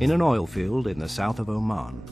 In an oil field in the south of Oman,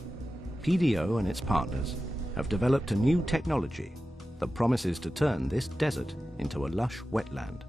PDO and its partners have developed a new technology that promises to turn this desert into a lush wetland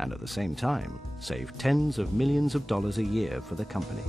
and at the same time save tens of millions of dollars a year for the company.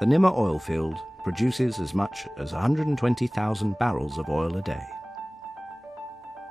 The Nimr oil field produces as much as 120,000 barrels of oil a day.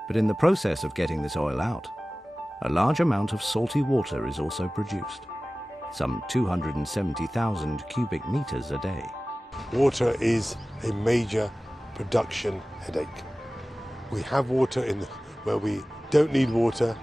But in the process of getting this oil out, a large amount of salty water is also produced, some 270,000 cubic meters a day. Water is a major production headache. We have water in the, where we don't need water,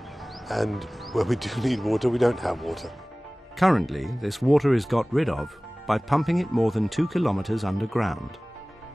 and where we do need water, we don't have water. Currently, this water is got rid of by pumping it more than two kilometers underground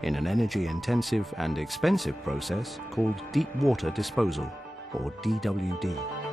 in an energy intensive and expensive process called deep water disposal, or DWD.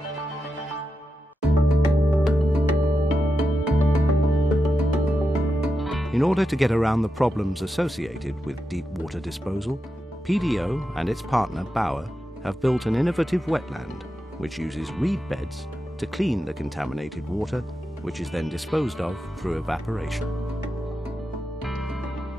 In order to get around the problems associated with deep water disposal, PDO and its partner Bauer have built an innovative wetland which uses reed beds to clean the contaminated water, which is then disposed of through evaporation.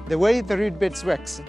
The way the reed beds works,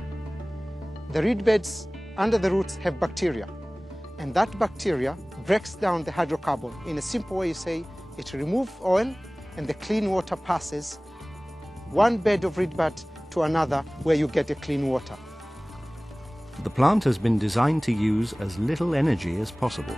the reed beds under the roots have bacteria, and that bacteria breaks down the hydrocarbon. In a simple way, you say it removes oil, and the clean water passes one bed of reed bed to another where you get a clean water. The plant has been designed to use as little energy as possible.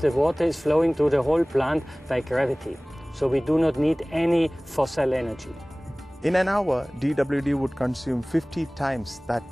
The water is flowing through the whole plant by gravity, so we do not need any fossil energy. In an hour, DWD would consume 50 times that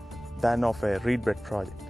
than of a reed bed project.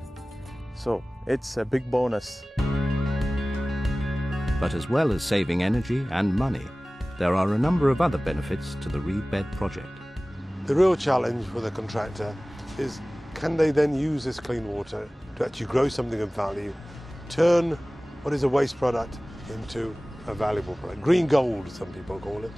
So it's a big bonus. But as well as saving energy and money, there are a number of other benefits to the reed bed project. The real challenge for the contractor is can they then use this clean water to actually grow something of value, turn what is a waste product into a valuable product. Green gold, some people call it.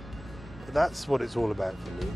But that's what it's all about for me.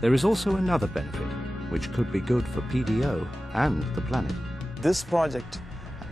There is also another benefit, which could be good for PDO and the planet. This project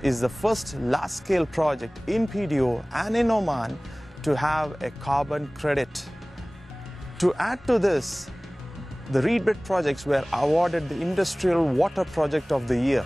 is the first large-scale project in PDO and in Oman to have a carbon credit. To add to this, the reed bed projects were awarded the Industrial Water Project of the Year.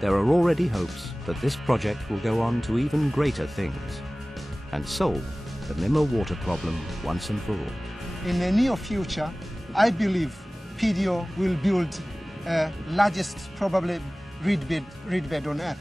There are already hopes that this project will go on to even greater things and solve the Nimr water problem once and for all. In the near future, I believe PDO will build the largest probably reed bed, reed bed on earth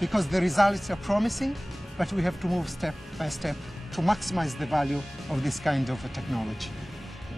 because the results are promising, but we have to move step by step to maximize the value of this kind of technology.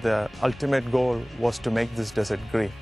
The ultimate goal was to make this desert green.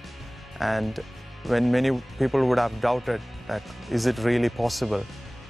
And when many people would have doubted that is it really possible,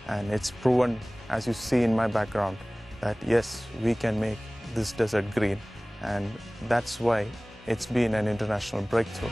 and it's proven, as you see in my background, that yes, we can make this desert green. And that's why it's been an international breakthrough.